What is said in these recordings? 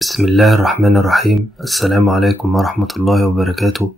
بسم الله الرحمن الرحيم السلام عليكم ورحمة الله وبركاته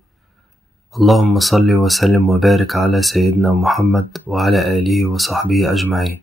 اللهم صل وسلم وبارك على سيدنا محمد وعلى آله وصحبه أجمعين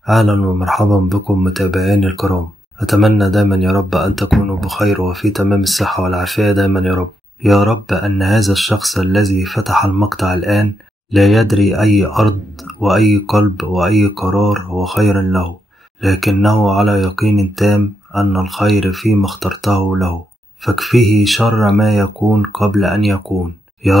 أهلا ومرحبا بكم متابعين الكرام أتمنى دائما يا رب أن تكونوا بخير وفي تمام الصحة والعافية دائما يا رب يا رب أن هذا الشخص الذي فتح المقطع الآن لا يدري أي أرض وأي قلب وأي قرار هو خير له لكنه على يقين تام أن الخير فيما اخترته له. فاكفيه شر ما يكون قبل أن يكون. يا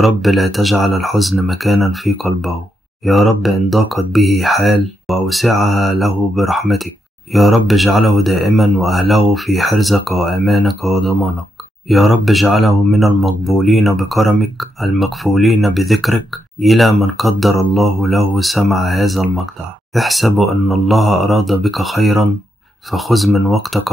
رب لا تجعل الحزن مكانا في قلبه. يا رب إن ضاقت به حال وأوسعها له برحمتك. يا رب اجعله دائما وأهله في حرزك وأمانك وضمانك. يا رب اجعله من المقبولين بكرمك المكفولين بذكرك إلى من قدر الله له سمع هذا المقطع. احسب أن الله أراد بك خيرا فخذ من وقتك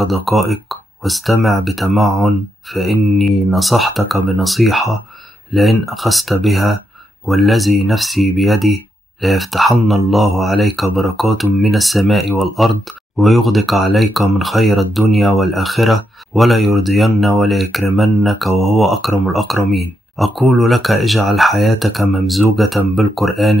دقائق واستمع بتمعن فإني نصحتك بنصيحة لئن أخذت بها والذي نفسي بيده ليفتحن الله عليك بركات من السماء والأرض ويغدق عليك من خير الدنيا والآخرة ولا يرضين ولا يكرمنك وهو أكرم الأكرمين. أقول لك اجعل حياتك ممزوجة بالقرآن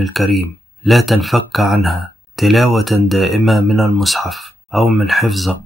الكريم لا تنفك عنها. تلاوة دائمة من المصحف أو من حفظك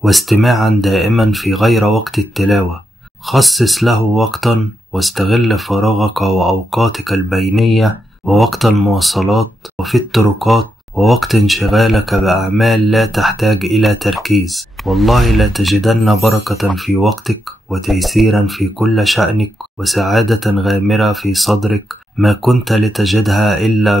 واستماعا دائما في غير وقت التلاوة. خصص له وقتا واستغل فراغك وأوقاتك البينية ووقت المواصلات وفي الطرقات ووقت انشغالك بأعمال لا تحتاج إلى تركيز. والله لا تجدن بركة في وقتك وتيسيرا في كل شأنك وسعادة غامرة في صدرك. ما كنت لتجدها إلا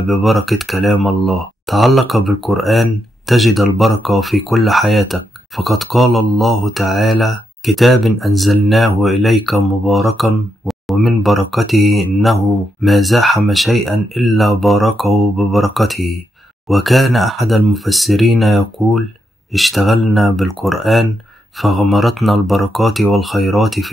ببركة كلام الله. تعلق بالقرآن تجد البركة في كل حياتك. فقد قال الله تعالى كتاب أنزلناه إليك مباركا ومن بركته إنه ما زاحم شيئا إلا باركه ببركته وكان أحد المفسرين يقول اشتغلنا بالقرآن فغمرتنا البركات والخيرات في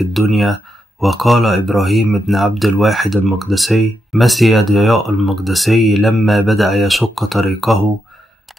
الدنيا. وقال إبراهيم بن عبد الواحد المقدسي مسي ضياء المقدسي لما بدأ يشق طريقه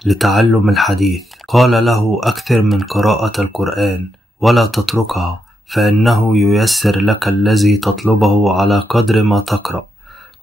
لتعلم الحديث. قال له أكثر من قراءة القرآن ولا تتركها فإنه ييسر لك الذي تطلبه على قدر ما تقرأ.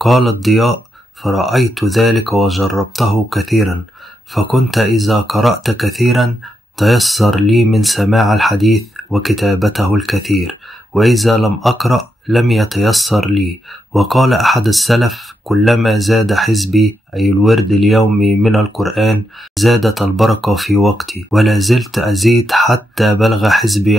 قال الضياء فرأيت ذلك وجربته كثيرا فكنت إذا قرأت كثيرا تيسر لي من سماع الحديث وكتابته الكثير وإذا لم أقرأ لم يتيسر لي. وقال أحد السلف كلما زاد حزبي أي الورد اليومي من القرآن زادت البركة في وقتي ولا زلت أزيد حتى بلغ حزبي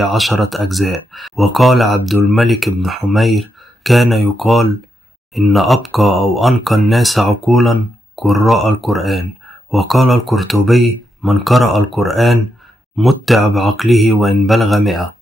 عشرة أجزاء وقال عبد الملك بن حمير كان يقال إن أبقى أو أنقى الناس عقولا قراء القرآن. وقال القرطبي من قرأ القرآن متع بعقله وإن بلغ مئة.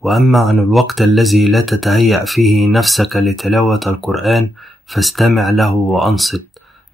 وأما عن الوقت الذي لا تتهيأ فيه نفسك لتلاوة القرآن فاستمع له وأنصت.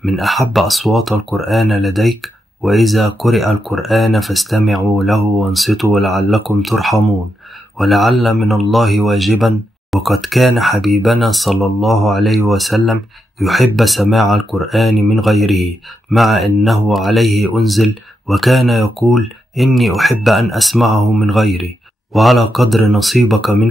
من أحب أصوات القرآن لديك وإذا قرئ القرآن فاستمعوا له وانصتوا لعلكم ترحمون. ولعل من الله واجبا وقد كان حبيبنا صلى الله عليه وسلم يحب سماع القرآن من غيره مع أنه عليه أنزل وكان يقول إني أحب أن أسمعه من غيري. وعلى قدر نصيبك من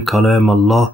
كلام الله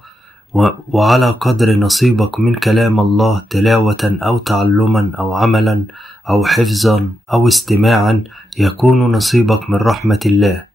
وعلى قدر نصيبك من كلام الله تلاوة أو تعلما أو عملا أو حفظا أو استماعا يكون نصيبك من رحمة الله.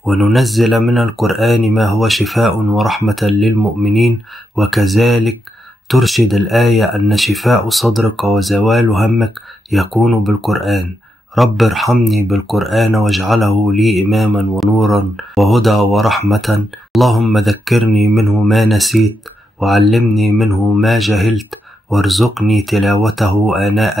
وننزل من القرآن ما هو شفاء ورحمة للمؤمنين وكذلك ترشد الآية أن شفاء صدرك وزوال همك يكون بالقرآن. رب ارحمني بالقرآن واجعله لي إماما ونورا وهدى ورحمة. اللهم ذكرني منه ما نسيت وعلمني منه ما جهلت وارزقني تلاوته آناء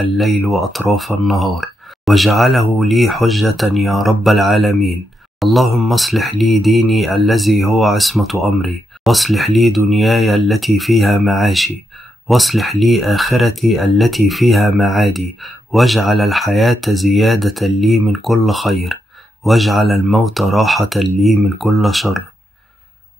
الليل وأطراف النهار. واجعله لي حجة يا رب العالمين. اللهم اصلح لي ديني الذي هو عصمة أمري واصلح لي دنياي التي فيها معاشي واصلح لي آخرتي التي فيها معادي واجعل الحياة زيادة لي من كل خير واجعل الموت راحة لي من كل شر.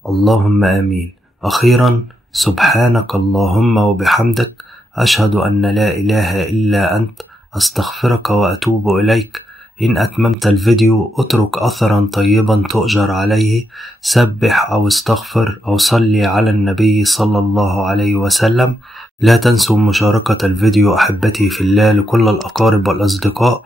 اللهم آمين. أخيرا سبحانك اللهم وبحمدك أشهد أن لا إله إلا أنت أستغفرك وأتوب إليك إن أتممت الفيديو اترك أثرا طيبا تؤجر عليه سبح أو استغفر أو صلي على النبي صلى الله عليه وسلم. لا تنسوا مشاركة الفيديو أحبتي في الله لكل الأقارب والأصدقاء.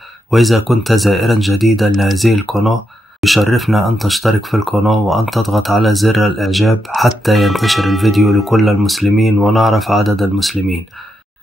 وإذا كنت زائرا جديدا لهذه القناة يشرفنا أن تشترك في القناة وأن تضغط على زر الإعجاب حتى ينتشر الفيديو لكل المسلمين ونعرف عدد المسلمين.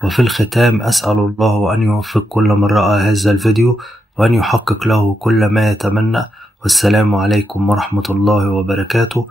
وفي الختام أسأل الله أن يوفق كل من رأى هذا الفيديو. وأن يحقق له كل ما يتمنى. والسلام عليكم ورحمة الله وبركاته.